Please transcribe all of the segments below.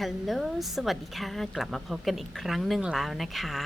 ฮัลโหล สวัสดีค่ะ กลับมาพบกันอีกครั้งหนึ่งแล้วนะคะ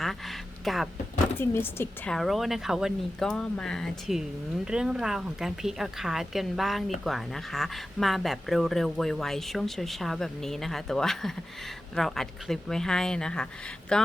กับ Optimistic Tarot นะคะ วันนี้ก็มาถึงเรื่องราวของการพิกอาคาร์ดกันบ้างดีกว่านะคะ มาแบบเร็วๆ ไวๆ ช่วงเช้าๆ แบบนี้นะคะ แต่ว่าเราอัดคลิปไว้ให้นะคะ ก็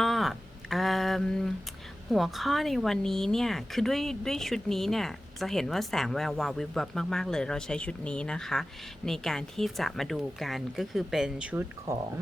หัวข้อในวันนี้เนี่ย คือด้วยด้วยชุดนี้เนี่ย จะเห็นว่าแสงแวววาววิบวับมากๆ เลยเราใช้ชุดนี้นะคะ ในการที่จะมาดูกันก็คือเป็นชุดของ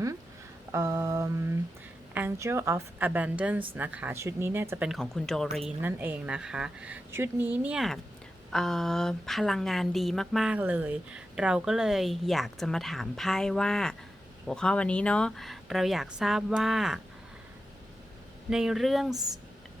Angel of Abundance นะคะ ชุดนี้เนี่ยจะเป็นของคุณโจรีนนั่นเองนะคะ ชุดนี้เนี่ยพลังงานดีมากๆเลย เราก็เลยอยากจะมาถามไพ่ว่า หัวข้อวันนี้เนาะเราอยากทราบว่า ในเรื่อง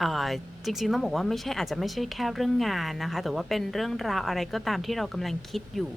เออจริงๆต้องบอกว่าไม่ใช่อาจจะไม่ใช่แค่เรื่องงานนะคะ แต่ว่าเป็นเรื่องราวอะไรก็ตามที่เรากำลังคิดอยู่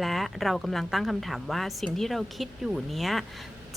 และเรากำลังตั้งคำถามว่าสิ่งที่เราคิดอยู่เนี้ย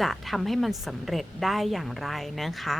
จะทำให้มันสำเร็จได้อย่างไรนะคะ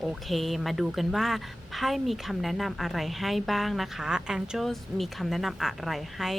โอเค มาดูกันว่าไพ่มีคำแนะนำอะไรให้บ้างนะคะ Angels มีคำแนะนำอะไรให้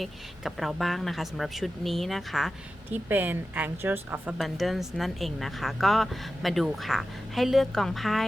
กับเราบ้างนะคะสำหรับชุดนี้นะคะ ที่เป็น Angels of Abundance นั่นเองนะคะ ก็มาดูค่ะ ให้เลือกกองไพ่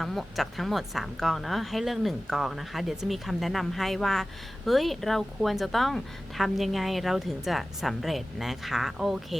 ทั้งหมดจากทั้งหมด 3 กองเนาะให้เลือก 1 กองนะคะ เดี๋ยวจะมีคำแนะนำให้ว่า เฮ้ย เราควรจะต้องทำยังไงเราถึงจะสำเร็จนะคะโอเค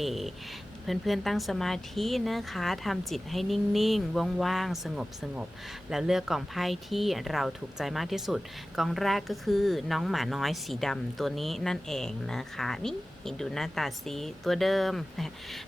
เพื่อนๆตั้งสมาธินะคะทำจิตให้นิ่งๆ ว่างๆ สงบสงบๆแล้วเลือกกองไพ่ที่เราถูกใจมากที่สุด กองแรกก็คือน้องหมาน้อยสีดำตัวนี้นั่นเองนะคะ นี่ดูหน้าตาสีตัวเดิม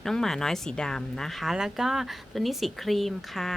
น้องหมาน้อยสีดำนะคะ แล้วก็ตัวนี้สีครีมค่ะ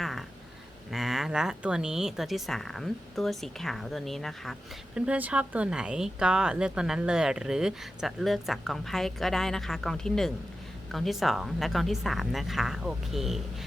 นะ และตัวนี้ตัวที่ 3 ตัวสีขาวตัวนี้นะคะ เพื่อนๆชอบตัวไหนก็เลือกตัวนั้นเลย หรือจะเลือกจากกองไพ่ก็ได้นะคะ กองที่ 1 กองที่ 2 และกองที่ 3 นะคะ โอเค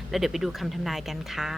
แล้วเดี๋ยวไปดูคำทำนายกันค่ะ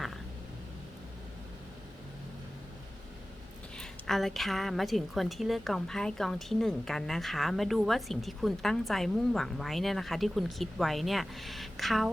เอาละค่ะมาถึงคนที่เลือกกองไพ่กองที่ 1 กันนะคะ มาดูว่าสิ่งที่คุณตั้งใจมุ่งหวังไว้เนี่ยนะคะ ที่คุณคิดไว้เนี่ยเขา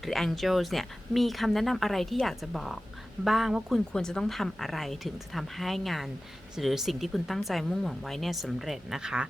หรือ Angels เนี่ยมีคำแนะนำอะไรที่อยากจะบอก บ้างว่าคุณควรจะต้องทำอะไรถึงจะทำให้งาน หรือสิ่งที่คุณตั้งใจมุ่งหวังไว้เนี่ยสำเร็จนะคะ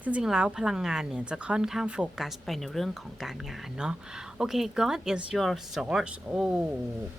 จริงๆแล้วพลังงานเนี่ยจะค่อนข้างโฟกัสไปในเรื่องของการงานเนาะโอเค God is your source โอ้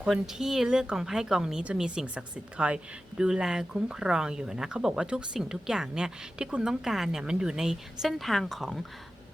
คนที่เลือกกองไพ่กองนี้จะมีสิ่งศักดิ์สิทธิ์คอย ดูแลคุ้มครองอยู่นะเขาบอกว่าทุกสิ่งทุกอย่างเนี่ยที่คุณต้องการเนี่ยมันอยู่ในเส้นทางของ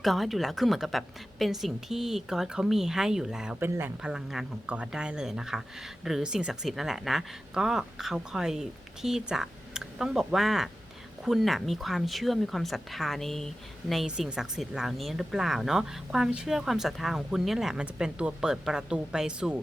God อยู่แล้วคือเหมือนกับแบบเป็นสิ่งที่ God เขามีให้อยู่แล้ว เป็นแหล่งพลังงานของ God ได้เลยนะคะ หรือสิ่งศักดิ์สิทธิ์นั่นแหละนะ ก็เขาคอยที่จะต้องบอกว่าคุณน่ะมีความเชื่อมีความศรัทธาในในสิ่งศักดิ์สิทธิ์เหล่านี้หรือเปล่าเนาะความเชื่อความศรัทธาของคุณเนี่ยแหละมันจะเป็นตัวเปิดประตูไปสู่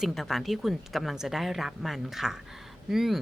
สิ่งต่างๆ ที่คุณกำลังจะได้รับมันค่ะ อืม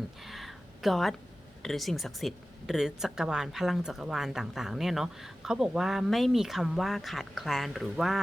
God หรือสิ่งศักดิ์สิทธิ์ หรือจักรวาลพลังจักรวาลต่างๆเนี่ยเนาะเขาบอกว่าไม่มีคำว่าขาดแคลนหรือว่า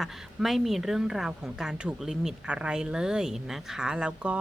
ไม่มีเรื่องราวของการถูกลิมิตอะไรเลยนะคะ แล้วก็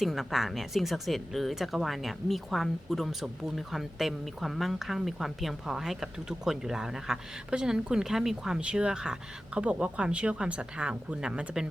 สิ่งต่างๆเนี่ยสิ่งศักดิ์สิทธิ์หรือจักรวาลเนี่ยมีความอุดมสมบูรณ์มีความเต็ม มีความมั่งคั่ง มีความเพียงพอให้กับทุกๆ คนอยู่แล้วนะคะ เพราะฉะนั้นคุณแค่มีความเชื่อค่ะ เขาบอกว่าความเชื่อความศรัทธาของคุณน่ะมันจะเป็น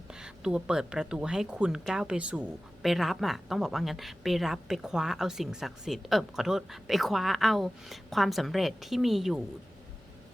ตัวเปิดประตูให้คุณก้าวไปสู่ไปรับอะต้องบอกว่างั้นไปรับไปคว้าเอาสิ่งศักดิ์สิทธิ์เออขอโทษไปคว้าเอาความสำเร็จที่มีอยู่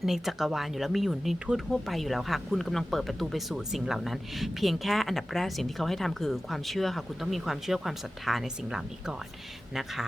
ในจักรวาลอยู่แล้วมีอยู่ในทั่วทั่วไปอยู่แล้วค่ะ คุณกำลังเปิดประตูไปสู่สิ่งเหล่านั้น เพียงแค่อันดับแรกสิ่งที่เขาให้ทำคือความเชื่อค่ะ คุณต้องมีความเชื่อความศรัทธาในสิ่งเหล่านี้ก่อนนะคะ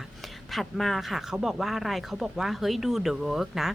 ถัดมาค่ะเขาบอกว่าอะไรเขาบอกว่าเฮ้ยดู the work นะ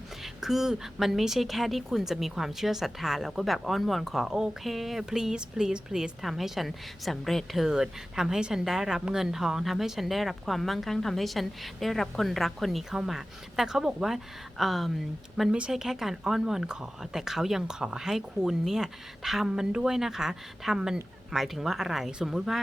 คือมันไม่ใช่แค่ที่คุณจะมีความเชื่อศรัทธาแล้วก็แบบอ้อนวอนขอโอเค please please please ทำให้ฉันสำเร็จเถิดทำให้ฉันได้รับเงินทองทำให้ฉันได้รับความมั่งคั่งทำให้ฉันได้รับคนรักคนนี้เข้ามา แต่เขาบอกว่าเอิ่มมันไม่ใช่แค่การอ้อนวอนขอ แต่เขายังขอให้คุณเนี่ยทำมันด้วยนะคะทำมันหมายถึงว่าอะไรสมมุติว่า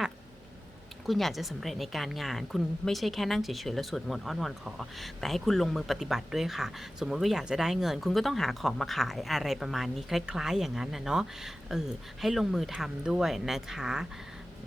คุณอยากจะสำเร็จในการงาน คุณไม่ใช่แค่นั่งเฉยๆแล้วสวดมนต์อ้อนวอนขอ แต่ให้คุณลงมือปฏิบัติด้วยค่ะ สมมุติว่าอยากจะได้เงิน คุณก็ต้องหาของมาขายอะไรประมาณนี้ คล้าย ๆ อย่างนั้นนะเนาะเออให้ลงมือทำด้วยนะคะ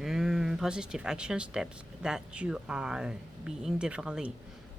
อืม positive action steps that you are being difficultly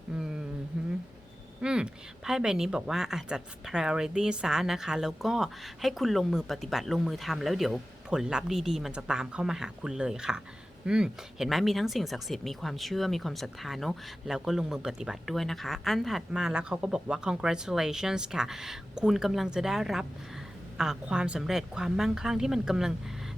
อืม อืมไพ่ใบนี้บอกว่าอาจจัด priority ซะนะคะ แล้วก็ให้คุณลงมือปฏิบัติลงมือทำแล้วเดี๋ยวผลลัพธ์ดีๆ มันจะตามเข้ามาหาคุณเลยค่ะอืมเห็นไหมมีทั้งสิ่งศักดิ์สิทธิ์มีความเชื่อมีความศรัทธาเนอะแล้วก็ลงมือปฏิบัติด้วยนะคะ อันถัดมาแล้วเขาก็บอกว่า congratulations ค่ะ คุณกำลังจะได้รับความสำเร็จความมั่งคั่งที่มันกำลัง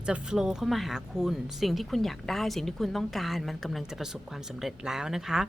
จะ flow เข้ามาหาคุณ สิ่งที่คุณอยากได้ สิ่งที่คุณต้องการ มันกำลังจะประสบความสำเร็จแล้วนะคะ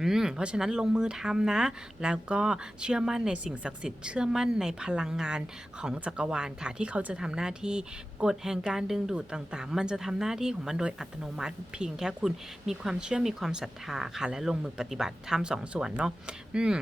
อืมเพราะฉะนั้นลงมือทำนะ แล้วก็เชื่อมั่นในสิ่งศักดิ์สิทธิ์เชื่อมั่นในพลังงานของจักรวาลค่ะ ที่เขาจะทำหน้าที่กฎแห่งการดึงดูดต่างๆ มันจะทำหน้าที่ของมันโดยอัตโนมัติเพียงแค่คุณมีความเชื่อมีความศรัทธาค่ะ และลงมือปฏิบัติทำสองส่วนเนาะอืม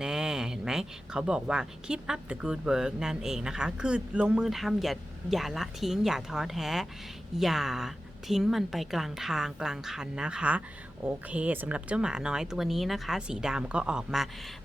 แน่เห็นไหมเขาบอกว่า keep up the good work นั่นเองนะคะ คือลงมือทำอย่าอย่าละทิ้ง อย่าท้อแท้ อย่า ทิ้งมันไปกลางทางกลางคันนะคะ โอเคสำหรับเจ้าหมาน้อยตัวนี้นะคะ สีดำก็ออกมา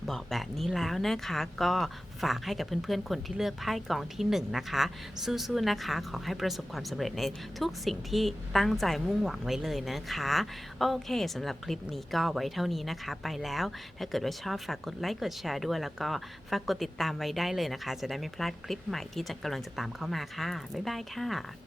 บอกแบบนี้แล้วนะคะ ก็ฝากให้กับเพื่อนๆ คนที่เลือกไพ่กองที่หนึ่งนะคะ สู้ๆนะคะ ขอให้ประสบความสำเร็จในทุกสิ่งที่ตั้งใจมุ่งหวังไว้เลยนะคะ โอเคสำหรับคลิปนี้ก็ไว้เท่านี้นะคะ ไปแล้ว ถ้าเกิดว่าชอบฝากกดไลค์กดแชร์ด้วย แล้วก็ฝากกดติดตามไว้ได้เลยนะคะ จะได้ไม่พลาดคลิปใหม่ที่จะกำลังจะตามเข้ามาค่ะบ๊ายบายค่ะ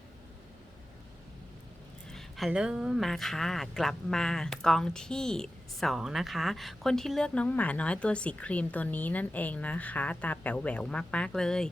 ฮัลโหลมาค่ะ กลับมากองที่ 2 นะคะ คนที่เลือกน้องหมาน้อยตัวสีครีมตัวนี้นั่นเองนะคะ ตาแป๋วแหววมาก ๆ เลย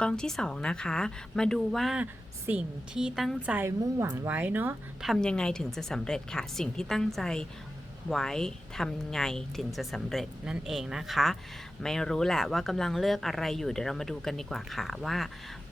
กองที่ 2 นะคะ มาดูว่าสิ่งที่ตั้งใจมุ่งหวังไว้เนาะทำยังไงถึงจะสำเร็จค่ะ สิ่งที่ตั้งใจไว้ทำไงถึงจะสำเร็จนั่นเองนะคะ ไม่รู้แหละว่ากำลังเลือกอะไรอยู่เดี๋ยวเรามาดูกันดีกว่าค่ะว่า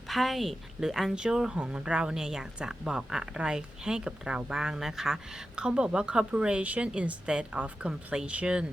ไพ่หรือ Angel ของเราเนี่ยอยากจะบอกอะไรให้กับเราบ้างนะคะ เขาบอกว่า cooperation instead of completion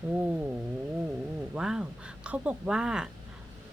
โอ้ว้าว เขาบอกว่า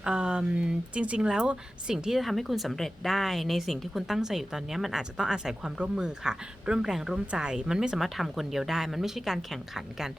เอิ่มจริงๆ แล้วสิ่งที่จะทำให้คุณสำเร็จได้ในสิ่งที่คุณตั้งใจอยู่ตอนนี้มันอาจจะต้องอาศัยความร่วมมือค่ะ ร่วมแรงร่วมใจ มันไม่สามารถทำคนเดียวได้ มันไม่ใช่การแข่งขันกัน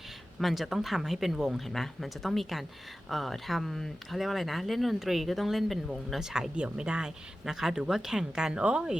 มันจะต้องทำให้เป็นวงเห็นไหมมันจะต้องมีการเอ่อทำเขาเรียกว่าอะไรนะ เล่นดนตรีก็ต้องเล่นเป็นวงเนอะฉายเดี่ยวไม่ได้นะคะ หรือว่าแข่งกันโอ้ย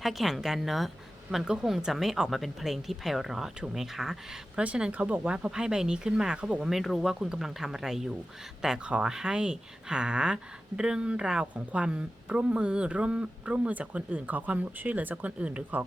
ถ้าแข่งกันเนอะ มันก็คงจะไม่ออกมาเป็นเพลงที่ไพเราะถูกไหมคะ เพราะฉะนั้นเขาบอกว่าพอไพ่ใบนี้ขึ้นมาเขาบอกว่าไม่รู้ว่าคุณกำลังทำอะไรอยู่ แต่ขอให้หาเรื่องราวของความร่วมมือร่วมร่วมมือจากคนอื่น ขอความช่วยเหลือจากคนอื่น หรือขอ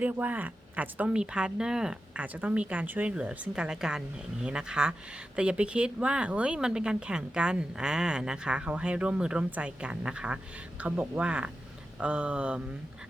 เรียกว่าอาจจะต้องมีพาร์ทเนอร์อาจจะต้องมีการช่วยเหลือซึ่งกันและกันอย่างนี้นะคะ แต่อย่าไปคิดว่าเฮ้ยมันเป็นการแข่งกันอ่านะคะเขาให้ร่วมมือร่วมใจกันนะคะเขาบอกว่า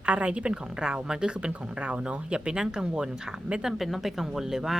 อะไรที่เป็นของเรา มันก็คือเป็นของเราเนาะ อย่าไปนั่งกังวลค่ะ ไม่จำเป็นต้องไปกังวลเลยว่า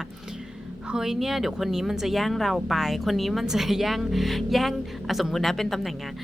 เฮ้ยเนี่ยเดี๋ยวคนนี้มันจะแย่งเราไป คนนี้มันจะแย่งแย่งสมมุตินะเป็นตำแหน่งงาน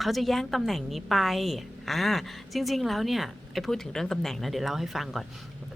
เขาจะแย่งตำแหน่งนี้ไป อ่า จริง ๆ แล้วเนี่ยไอ้พูดถึงเรื่องตำแหน่งนะเดี๋ยวเล่าให้ฟังก่อน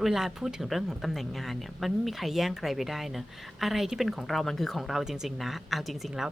เวลาพูดถึงเรื่องของตำแหน่งงานเนี่ย มันไม่มีใครแย่งใครไปได้เนอะอะไรที่เป็นของเรา มันคือของเราจริง ๆ นะ เอาจริง ๆ แล้ว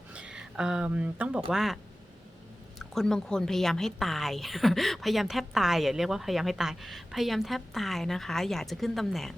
ต้องบอกว่า คนบางคนพยายามให้ตาย พยายามแทบตายอย่าเรียกว่าพยายามให้ตาย พยายามแทบตายนะคะ อยากจะขึ้นตำแหน่ง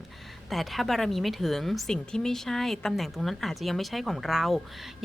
แต่ถ้าบารมีไม่ถึงสิ่งที่ไม่ใช่ตำแหน่งตรงนั้นอาจจะยังไม่ใช่ของเรา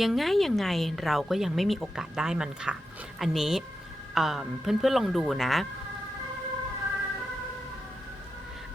ยังไงยังไงเราก็ยังไม่มีโอกาสได้มันค่ะ อันนี้เอ่อเพื่อนๆลองดูนะ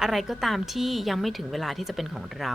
อะไรก็ตามที่ยังไม่ถึงเวลาที่จะเป็นของเรา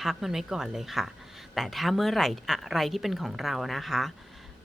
พักมันไว้ก่อนเลยค่ะ แต่ถ้าเมื่อไหร่อะไรที่เป็นของเรานะคะ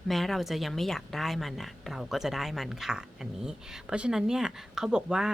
แม้เราจะยังไม่อยากได้มันอะเราก็จะได้มันค่ะ อันนี้ เพราะฉะนั้นเนี่ยเขาบอกว่า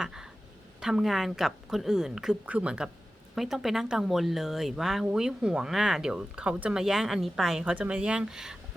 ทำงานกับคนอื่นคือคือเหมือนกับไม่ต้องไปนั่งกังวลเลยว่าหุยห่วงอะเดี๋ยวเขาจะมาแย่งอันนี้ไป เขาจะมาแย่ง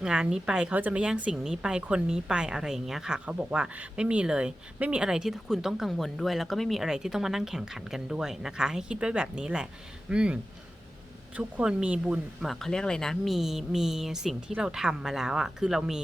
งานนี้ไป เขาจะมาแย่งสิ่งนี้ไปคนนี้ไปอะไรอย่างเงี้ยค่ะ เขาบอกว่าไม่มีเลย ไม่มีอะไรที่คุณต้องกังวลด้วย แล้วก็ไม่มีอะไรที่ต้องมานั่งแข่งขันกันด้วยนะคะ ให้คิดไว้แบบนี้แหละ อืม ทุกคนมีบุญเขาเรียกอะไรนะ มีมีสิ่งที่เราทำมาแล้วอะ่ะ คือเรามี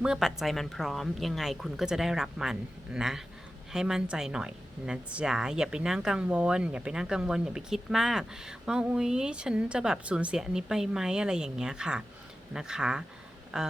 เมื่อปัจจัยมันพร้อม ยังไงคุณก็จะได้รับมันนะ ให้มั่นใจหน่อยนะจ๊ะอย่าไปนั่งกังวล อย่าไปนั่งกังวล อย่าไปคิดมาก ว่าอุ๊ย ฉันจะแบบสูญเสียอันนี้ไปไหมอะไรอย่างเงี้ยค่ะนะคะเอ่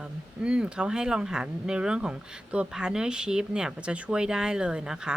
ออืมเขาให้ลองหาในเรื่องของตัว partnership เนี่ยจะช่วยได้เลยนะคะ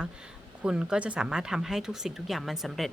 คุณก็จะสามารถทำให้ทุกสิ่งทุกอย่างมันสำเร็จ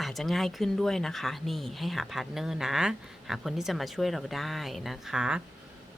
อาจจะง่ายขึ้นด้วยนะคะ นี่ให้หาพาร์ทเนอร์นะ หาคนที่จะมาช่วยเราได้นะคะ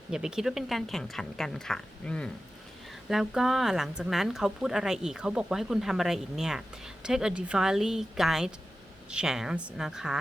อย่าไปคิดว่าเป็นการแข่งขันกันค่ะ อืมแล้วก็หลังจากนั้นเขาพูดอะไรอีกเขาบอกว่าให้คุณทำอะไรอีกเนี่ย take a divinely guide chance นะคะ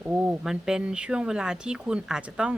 โอ้ มันเป็นช่วงเวลาที่คุณอาจจะต้อง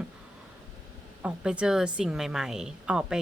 ออกไปเจอสิ่งใหม่ ๆ ออกไป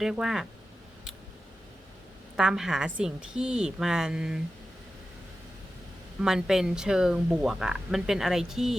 เรียกว่า ตามหาสิ่งที่มัน มันเป็นเชิงบวกอะ่ะ มันเป็นอะไรที่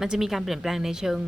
มันจะมีการเปลี่ยนแปลงในเชิง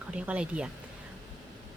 เขาเรียกว่าอะไรเดีย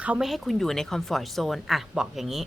เขาไม่ให้คุณอยู่ในคอมฟอร์ทโซนอะ บอกอย่างนี้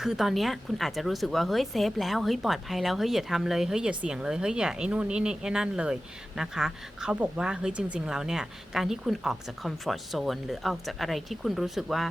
คือตอนเนี้ยคุณอาจจะรู้สึกว่าเฮ้ยเซฟแล้วเฮ้ยปลอดภัยแล้วเฮ้ยอย่าทำเลยเฮ้ยอย่าเสี่ยงเลยเฮ้ยอย่าไอ้นู่นนี่นี่ไอ้นั่นเลยนะคะเขาบอกว่าเฮ้ยจริง ๆ แล้วเนี่ยการที่คุณออกจากคอมฟอร์ z โซนหรือออกจากอะไรที่คุณรู้สึกว่า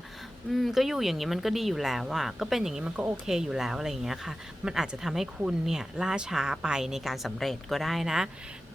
อืมก็อยู่อย่างนี้มันก็ดีอยู่แล้วอะก็เป็นอย่างนี้มันก็โอเคอยู่แล้วอะไรอย่างเงี้ยค่ะ มันอาจจะทำให้คุณเนี่ยล่าช้าไปในการสำเร็จก็ได้นะ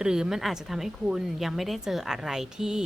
หรือมันอาจจะทำให้คุณยังไม่ได้เจออะไรที่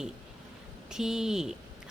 ที่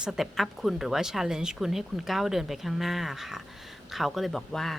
สเต็ปอัพคุณหรือว่า challenge คุณให้คุณก้าวเดินไปข้างหน้าค่ะ เขาก็เลยบอกว่า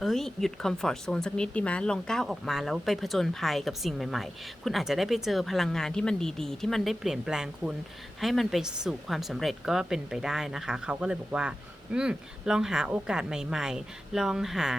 เอ้ย หยุดคอมฟอร์ z โซนสักนิดดีไหมลองก้าวออกมาแล้วไปผจญภัยกับสิ่งใหม่ ๆ คุณอาจจะได้ไปเจอพลังงานที่มันดีๆ ที่มันได้เปลี่ยนแปลงคุณ ให้มันไปสู่ความสำเร็จก็เป็นไปได้นะคะ เขาก็เลยบอกว่า อืมลองหาโอกาสใหม่ ๆ ลองหา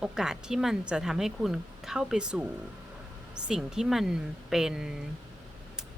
โอกาสที่มันจะทำให้คุณเข้าไปสู่สิ่งที่มันเป็น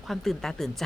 ความตื่นตาตื่นใจ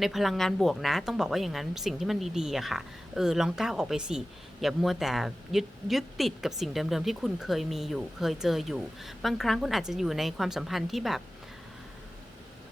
ในพลังงานบวกนะ ต้องบอกว่าอย่างนั้นสิ่งที่มันดีๆอะค่ะเออลองก้าวออกไปสิอย่ามัวแต่ยึดยึดติดกับสิ่งเดิมๆที่คุณเคยมีอยู่ เคยเจออยู่ บางครั้งคุณอาจจะอยู่ในความสัมพันธ์ที่แบบ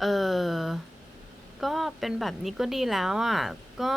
เออก็เป็นแบบนี้ก็ดีแล้วอะก็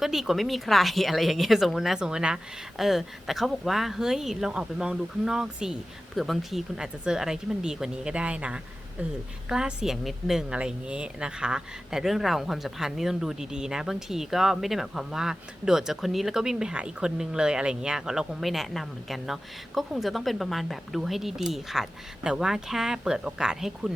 ก็ดีกว่าไม่มีใครอะไรอย่างเงี้ยสมมตินะสมมตินะเออแต่เขาบอกว่าเฮ้ยลองออกไปมองดูข้างนอกสิเผื่อบางทีคุณอาจจะเจออะไรที่มันดีกว่านี้ก็ได้นะ เออกล้าเสี่ยงนิดนึงอะไรอย่างเงี้ยนะคะ แต่เรื่องราวของความสัมพันธ์นี่ต้องดูดีๆนะ บางทีก็ไม่ได้หมายความว่าโดดจากคนนี้แล้วก็วิ่งไปหาอีกคนนึงเลยอะไรเงี้ยเราคงไม่แนะนำเหมือนกันเนาะก็คงจะต้องเป็นประมาณแบบดูให้ดีๆค่ะ แต่ว่าแค่เปิดโอกาสให้คุณ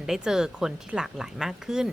ได้เจอคนที่หลากหลายมากขึ้น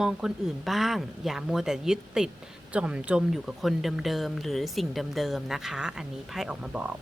มองคนอื่นบ้าง อย่ามัวแต่ยึดติดจมจมอยู่กับคนเดิมๆหรือสิ่งเดิมๆนะคะ อันนี้ไพ่ออกมาบอก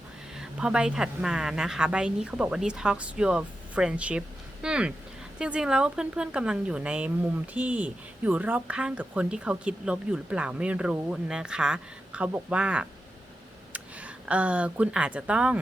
พอใบถัดมานะคะ ใบนี้เขาบอกว่า detox your friendship อืม จริงๆ แล้วเพื่อนๆกำลังอยู่ในมุมที่อยู่รอบข้างกับคนที่เขาคิดลบอยู่หรือเปล่าไม่รู้นะคะ เขาบอกว่าคุณอาจจะต้อง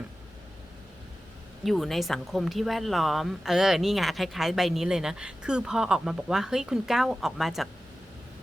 อยู่ในสังคมที่แวดล้อม เออ นี่ไงคล้าย ๆ ใบนี้เลยนะ คือพอออกมาบอกว่า เฮ้ย คุณก้าวออกมาจาก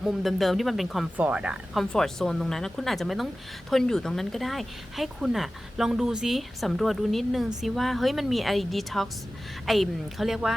มุมเดิมๆที่มันเป็นคอมฟอร์ตอะคอมฟอร์ตโซนตรงนั้นนะคุณอาจจะไม่ต้องทนอยู่ตรงนั้นก็ได้ ให้คุณอะลองดูซิสำรวจดูนิดนึงซิว่า เฮ้ย มันมีไอ้ดีท็อกซ์ไอ้เขาเรียกว่า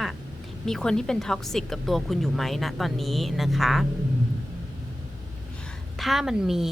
มีคนที่เป็นท็อกซิกกับตัวคุณอยู่ไหมนะตอนนี้นะคะ ถ้ามันมี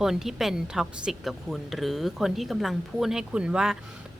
คนที่เป็นท็อกซิกกับคุณ หรือคนที่กำลังพูดให้คุณว่า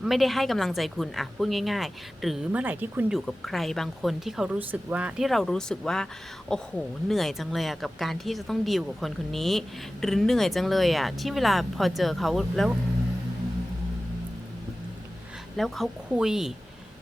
ไม่ได้ให้กำลังใจคุณอะพูดง่าย ๆ หรือเมื่อไหร่ที่คุณอยู่กับใครบางคนที่เขารู้สึกว่าที่เรารู้สึกว่า โอ้โห เหนื่อยจังเลยอะกับการที่จะต้องดีลกับคนคนนี้ หรือเหนื่อยจังเลยอะที่เวลาพอเจอเขาแล้ว แล้วเขาคุย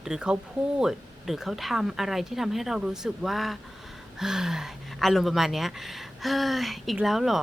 หรือเขาพูด หรือเขาทำอะไรที่ทำให้เรารู้สึกว่าเฮ้ยอารมณ์ประมาณเนี้ยเฮ้ยอีกแล้วเหรอ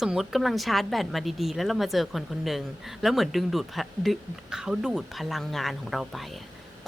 สมมุติกำลังชาร์จแบตมาดีๆ แล้วเรามาเจอคนคนหนึ่งแล้วเหมือนดึงดูดดเขาดูดพลังงานของเราไป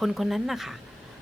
คนคนนั้นนะคะ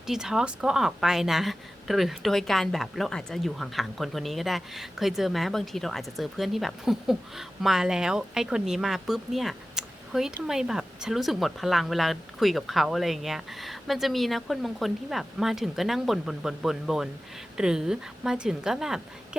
ดีท็อกซ์ก็ออกไปนะ หรือโดยการแบบเราอาจจะอยู่ห่างๆคนคนนี้ก็ได้ เคยเจอไหมบางทีเราอาจจะเจอเพื่อนที่แบบมาแล้ว ไอ้คนนี้มาปุ๊บเนี่ย เฮ้ยทำไมแบบฉันรู้สึกหมดพลังเวลาคุยกับเขาอะไรอย่างเงี้ย มันจะมีนะคนบางคนที่แบบมาถึงก็นั่งบนบนบนบนบนหรือมาถึงก็แบบแก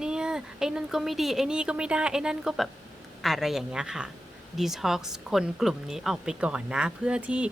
เนี่ยไอ้นั่นก็ไม่ดีไอ้นี่ก็ไม่ได้ไอ้นั่นก็แบบอะไรอย่างเงี้ยค่ะดีท็อกซ์คนกลุ่มนี้ออกไปก่อนนะ เพื่อที่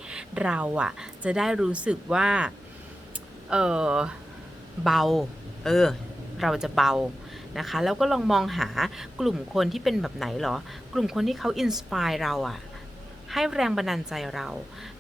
เราอะจะได้รู้สึกว่า เออเบา เออ เราจะเบา นะคะ แล้วก็ลองมองหากลุ่มคนที่เป็นแบบไหนหรอ กลุ่มคนที่เขาอินสปายเราอะให้แรงบันดาลใจเรา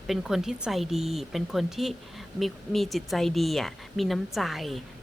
เป็นคนที่ใจดี เป็นคนที่มีมีจิตใจดีอะ มีน้ำใจ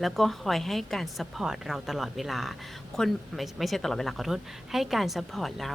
แล้วก็คอยให้การซัพพอร์ตเราตลอดเวลา คนไม่ไม่ใช่ตลอดเวลาขอโทษ ให้การซัพพอร์ตเรา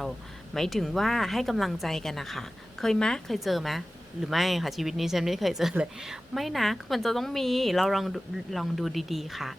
หมายถึงว่าให้กำลังใจกันนะคะ เคยไหมเคยเจอไหมหรือไม่ค่ะชีวิตนี้ฉันไม่เคยเจอเลย ไม่นะ มันจะต้องมี เราลองดูลองดูดีๆค่ะ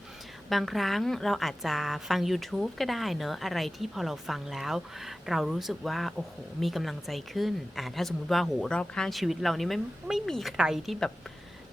บางครั้งเราอาจจะฟัง YouTube ก็ได้เนอะอะไรที่พอเราฟังแล้ว เรารู้สึกว่าโอ้โหมีกำลังใจขึ้นอ่าถ้าสมมุติว่าโหรอบข้างชีวิตเรานี่ไม่ไม่มีใครที่แบบ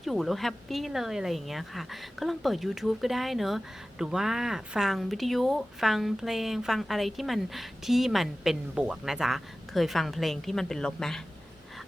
อยู่แล้วแฮปปี้เลยอะไรอย่างเงี้ยค่ะ ก็ลองเปิด YouTube ก็ได้เนอะหรือว่าฟังวิทยุ ฟังเพลง ฟังอะไรที่มันที่มันเป็นบวกนะจ๊ะ เคยฟังเพลงที่มันเป็นลบไหม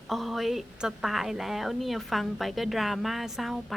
โอ๊ยจะตายแล้วเนี่ยฟังไปก็ดราม่าเศร้าไป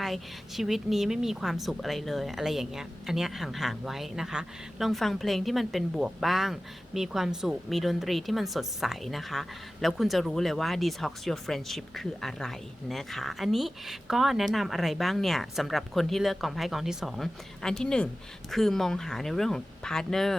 ชีวิตนี้ไม่มีความสุขอะไรเลย อะไรอย่างเงี้ย อันเนี้ยห่างๆไว้นะคะ ลองฟังเพลงที่มันเป็นบวกบ้าง มีความสุข มีดนตรีที่มันสดใสนะคะ แล้วคุณจะรู้เลยว่า detox your friendship คืออะไรนะคะ อันนี้ก็แนะนำอะไรบ้างเนี่ยสำหรับคนที่เลือกกองไพ่กองที่ 2 อันที่ 1 คือมองหาในเรื่องของ partner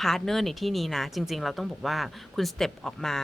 partner ในที่นี้นะ จริง ๆ เราต้องบอกว่าคุณสเต็ปออกมา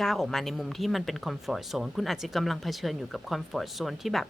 ก้าวออกมาในมุมที่มันเป็นคอมฟอร์ z โซนคุณอาจจะกำลังเผชิญอยู่กับคอมฟอร์ z โซนที่แบบ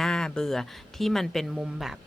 น่าเบื่อที่มันเป็นมุมแบบ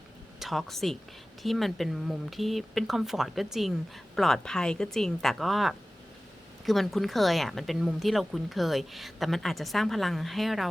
ท็อกซิกที่มันเป็นมุมที่เป็นคอมฟอร์ตก็จริง ปลอดภัยก็จริง แต่ก็คือมันคุ้นเคยอะ่ะมันเป็นมุมที่เราคุ้นเคย แต่มันอาจจะสร้างพลังให้เรา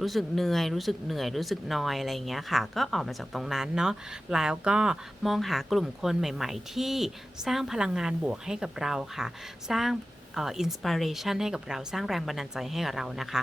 รู้สึกเหนื่อย รู้สึกเหนื่อย รู้สึกนอย อะไรอย่างเงี้ยค่ะ ก็ออกมาจากตรงนั้นเนาะ แล้วก็มองหากลุ่มคนใหม่ ๆ ที่สร้างพลังงานบวกให้กับเราค่ะ สร้าง อินสปิเรชันให้กับเราสร้างแรงบันดาลใจให้กับเรานะคะ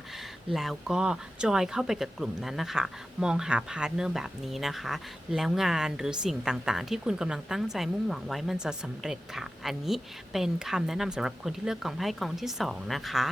แล้วก็จอยเข้าไปกับกลุ่มนั้นนะคะ มองหาพาร์ทเนอร์แบบนี้นะคะ แล้วงานหรือสิ่งต่างๆ ที่คุณกำลังตั้งใจมุ่งหวังไว้มันจะสำเร็จค่ะ อันนี้เป็นคำแนะนำสำหรับคนที่เลือกกองไพ่กองที่ 2 นะคะ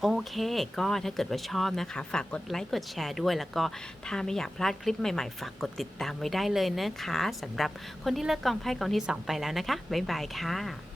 โอเค ก็ถ้าเกิดว่าชอบนะคะ ฝากกดไลค์ กดแชร์ด้วย แล้วก็ถ้าไม่อยากพลาดคลิปใหม่ๆ ฝากกดติดตามไว้ได้เลยนะคะสำหรับคนที่เลือกกองไพ่กองที่ 2 ไปแล้วนะคะ บ๊ายบายค่ะ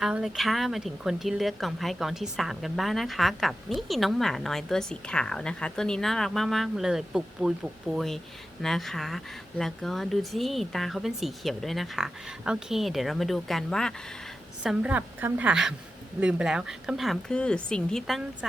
เอาเลยค่ะมาถึงคนที่เลือกกองไพ่กองที่ 3 กันบ้างนะคะ กับนี่น้องหมาน้อยตัวสีขาวนะคะ ตัวนี้น่ารักมากๆเลยปุกปุยปุกปุยนะคะ แล้วก็ดูที่ตาเขาเป็นสีเขียวด้วยนะคะ โอเค เดี๋ยวเรามาดูกันว่าสำหรับคำถามลืมไปแล้วคำถามคือสิ่งที่ตั้งใจ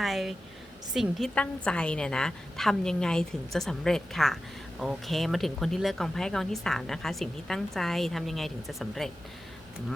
สิ่งที่ตั้งใจเนี่ยนะทำยังไงถึงจะสำเร็จค่ะ โอเค มาถึงคนที่เลือกกองไพ่กองที่ 3 นะคะ สิ่งที่ตั้งใจทำยังไงถึงจะสำเร็จ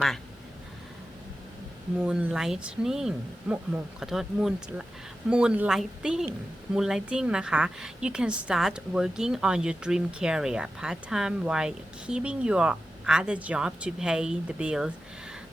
มา moonlighting มุมขอโทษ moon moonlighting moonlighting นะคะ you can start working on your dream career part time while keeping your other job to pay the bills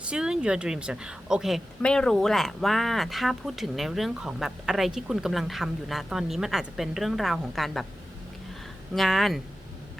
soon your dreams โอเค ไม่รู้แหละว่าถ้าพูดถึงในเรื่องของแบบอะไรที่คุณกำลังทำอยู่นะตอนนี้มันอาจจะเป็นเรื่องราวของการแบบงาน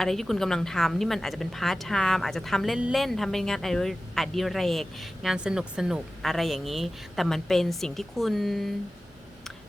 อะไรที่คุณกำลังทำที่มันอาจจะเป็นพาร์ทไทม์อาจจะทำเล่นๆทำเป็นงานอดิเรก งานสนุกสนุกอะไรอย่างนี้ แต่มันเป็นสิ่งที่คุณ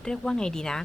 เรียกว่าไงดีนะ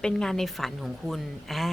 เป็นงานในฝันของคุณอ่า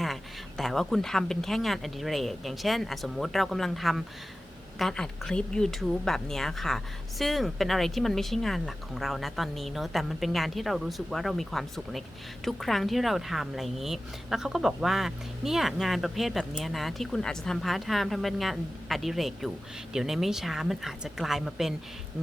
แต่ว่าคุณทำเป็นแค่งานอดิเรก อย่างเช่นสมมุติเรากำลังทำ การอัดคลิป YouTube แบบนี้ค่ะ ซึ่งเป็นอะไรที่มันไม่ใช่งานหลักของเรานะตอนนี้เนอะแต่มันเป็นงานที่เรารู้สึกว่าเรามีความสุขในทุกครั้งที่เราทำอะไรอย่างนี้ แล้วเขาก็บอกว่าเนี่ยงานประเภทแบบนี้นะ ที่คุณอาจจะทำพาร์ทไทม์ทำเป็นงานอดิเรกอยู่ เดี๋ยวในไม่ช้ามันอาจจะกลายมาเป็น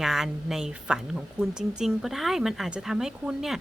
งานในฝันของคุณจริง ๆ ก็ได้มันอาจจะทำให้คุณเนี่ย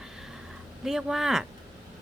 เรียกว่า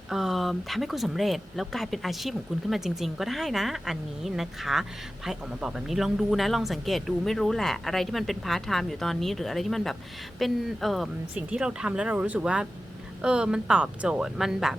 เอ่อทำให้คุณสำเร็จแล้วกลายเป็นอาชีพของคุณขึ้นมาจริง ๆ ก็ได้นะ อันนี้นะคะไพ่ออกมาบอกแบบนี้ลองดูนะลองสังเกตดูไม่รู้แหละ อะไรที่มันเป็นพาร์ทไทม์อยู่ตอนนี้ หรืออะไรที่มันแบบเป็นเอ่อสิ่งที่เราทำแล้วเรารู้สึกว่าเออมันตอบโจทย์มันแบบ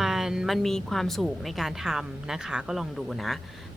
มันมันมีความสุขในการทำนะคะ ก็ลองดูนะ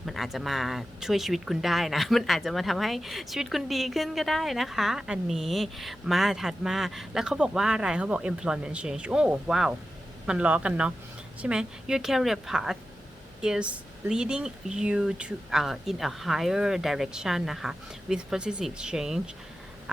มันอาจจะมาช่วยชีวิตคุณได้นะ มันอาจจะมาทำให้ชีวิตคุณดีขึ้นก็ได้นะคะ อันนี้มาถัดมาแล้วเขาบอกว่าอะไรเขาบอก employment change โอ้ว้าว มันล้อกันเนาะใช่ไหม your career path is leading you to uh, in a higher direction นะคะ with positive change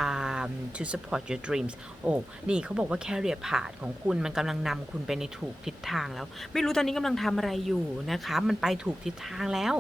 um, to support your dreams โอ้ นี่เขาบอกว่า career path ของคุณมันกำลังนำคุณไปในถูกทิศทางแล้ว ไม่รู้ตอนนี้กำลังทำอะไรอยู่นะคะ มันไปถูกทิศทางแล้ว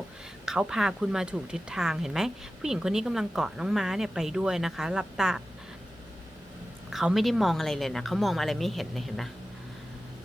เขาพาคุณมาถูกทิศทางเห็นไหม ผู้หญิงคนนี้กำลังเกาะน้องม้าเนี่ยไปด้วยนะคะหลับตา เขาไม่ได้มองอะไรเลยนะ เขามองอะไรไม่เห็นเลยเห็นไหม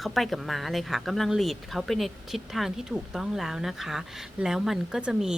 เขาไปกับม้าเลยค่ะกำลังหลีดเขาไปในทิศทางที่ถูกต้องแล้วนะคะ แล้วมันก็จะมี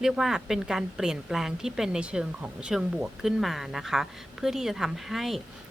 เรียกว่าเป็นการเปลี่ยนแปลงที่เป็นในเชิงของเชิงบวกขึ้นมานะคะ เพื่อที่จะทำให้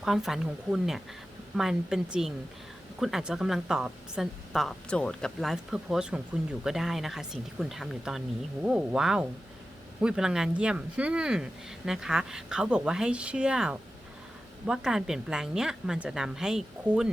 ความฝันของคุณเนี่ยมันเป็นจริงคุณอาจจะกำลังตอบตอบโจทย์กับ life purpose ของคุณอยู่ก็ได้นะคะ สิ่งที่คุณทำอยู่ตอนนี้โอ้ว้าวอุ้ยพลังงานเยี่ยมฮึ่มนะคะ เขาบอกว่าให้เชื่อว่าการเปลี่ยนแปลงเนี้ยมันจะนำให้คุณ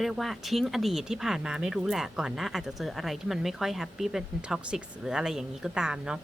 เรียกว่าทิ้งอดีตที่ผ่านมาไม่รู้แหละ ก่อนหน้าอาจจะเจออะไรที่มันไม่ค่อยแฮปปี้เป็นท็อกซิกหรืออะไรอย่างนี้ก็ตามเนาะ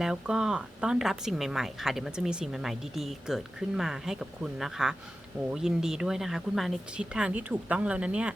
แล้วก็ต้อนรับสิ่งใหม่ ๆ ค่ะ เดี๋ยวมันจะมีสิ่งใหม่ ๆ ดีๆ เกิดขึ้นมาให้กับคุณนะคะโอ้ยินดีด้วยนะคะ คุณมาในทิศทางที่ถูกต้องแล้วนะเนี่ย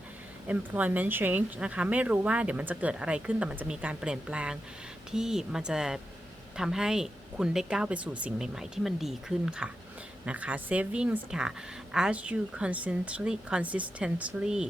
employment change นะคะ ไม่รู้ว่าเดี๋ยวมันจะเกิดอะไรขึ้นแต่มันจะมีการเปลี่ยนแปลงที่มันจะทำให้คุณได้ก้าวไปสู่สิ่งใหม่ ๆ ที่มันดีขึ้นค่ะ นะคะ savings ค่ะ as you consistently consistently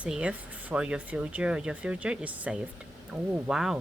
save for your future your future is saved oh wow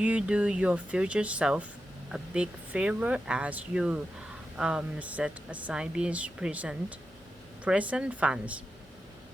you do your future self a big favor as you um, set aside these present present funds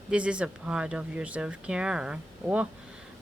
this is a part of your self care โอ้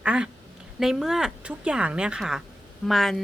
อะในเมื่อทุกอย่างเนี่ยค่ะ มัน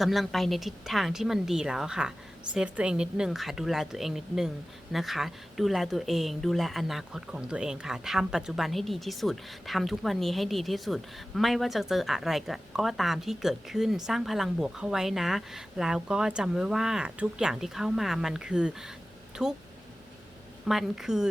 กำลังไปในทิศทางที่มันดีแล้วค่ะ เซฟตัวเองนิดนึงค่ะ ดูแลตัวเองนิดนึงนะคะ ดูแลตัวเอง ดูแลอนาคตของตัวเองค่ะทำปัจจุบันให้ดีที่สุดทำทุกวันนี้ให้ดีที่สุด ไม่ว่าจะเจออะไรก็ก็ตามที่เกิดขึ้น สร้างพลังบวกเข้าไว้นะ แล้วก็จำไว้ว่าทุกอย่างที่เข้ามามันคือทุกมันคือ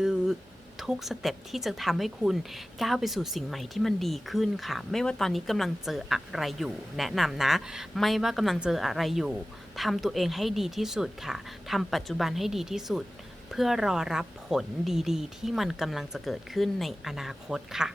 ทุกสเต็ปที่จะทำให้คุณก้าวไปสู่สิ่งใหม่ที่มันดีขึ้นค่ะ ไม่ว่าตอนนี้กำลังเจออะไรอยู่ แนะนำนะ ไม่ว่ากำลังเจออะไรอยู่ทำตัวเองให้ดีที่สุดค่ะทำปัจจุบันให้ดีที่สุดเพื่อรอรับผลดีๆ ที่มันกำลังจะเกิดขึ้นในอนาคตค่ะ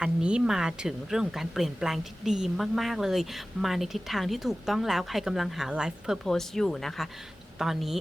อันนี้มาถึงเรื่องของการเปลี่ยนแปลงที่ดีมากๆเลย มาในทิศทางที่ถูกต้องแล้วใครกำลังหา life purpose อยู่นะคะ ตอนนี้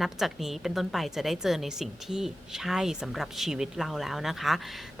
นับจากนี้เป็นต้นไปจะได้เจอในสิ่งที่ใช่สำหรับชีวิตเราแล้วนะคะ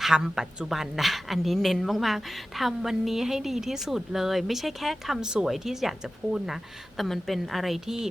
ทำปัจจุบันนะ อันนี้เน้นมากๆทำวันนี้ให้ดีที่สุดเลย ไม่ใช่แค่คำสวยที่อยากจะพูดนะ แต่มันเป็นอะไรที่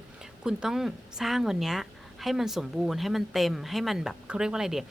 คุณต้องสร้างวันนี้ให้มันสมบูรณ์ให้มันเต็มให้มันแบบเขาเรียกว่าอะไรเดียว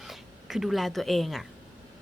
คือดูแลตัวเองอะ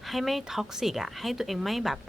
ให้ไม่ท็อกซิกอะ ให้ตัวเองไม่แบบ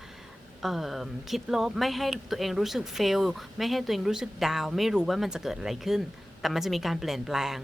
คิดลบไม่ให้ตัวเองรู้สึกเฟล ไม่ให้ตัวเองรู้สึกดาว ไม่รู้ว่ามันจะเกิดอะไรขึ้น แต่มันจะมีการเปลี่ยนแปลง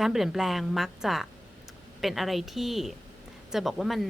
การเปลี่ยนแปลงมักจะเป็นอะไรที่จะบอกว่ามัน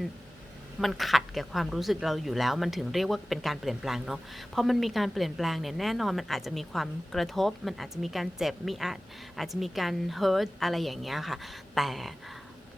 มันขัดกับความรู้สึกเราอยู่แล้ว มันถึงเรียกว่าเป็นการเปลี่ยนแปลงเนาะเพราะมันมีการเปลี่ยนแปลงเนี่ยแน่นอนมันอาจจะมีความกระทบ มันอาจจะมีการเจ็บมีอาจอาจจะมีการ hurt อะไรอย่างเงี้ยค่ะ แต่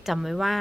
จำไว้ว่า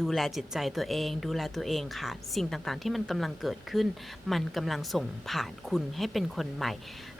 ดูแลจิตใจตัวเอง ดูแลตัวเองค่ะ สิ่งต่างๆที่มันกำลังเกิดขึ้น มันกำลังส่งผ่านคุณให้เป็นคนใหม่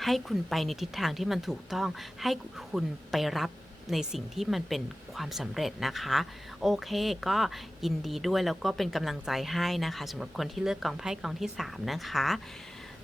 ให้คุณไปในทิศทางที่มันถูกต้อง ให้คุณไปรับในสิ่งที่มันเป็นความสำเร็จนะคะ โอเคก็ยินดีด้วยแล้วก็เป็นกำลังใจให้นะคะสำหรับคนที่เลือกกองไพ่กองที่ 3 นะคะ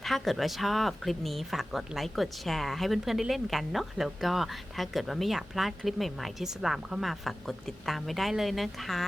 ถ้าเกิดว่าชอบคลิปนี้ฝากกดไลค์กดแชร์ให้เพื่อนๆได้เล่นกันเนาะแล้วก็ถ้าเกิดว่าไม่อยากพลาดคลิปใหม่ๆ ที่สตามเข้ามาฝากกดติดตามไว้ได้เลยนะคะ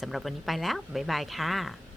สำหรับวันนี้ไปแล้วบ๊ายบายค่ะ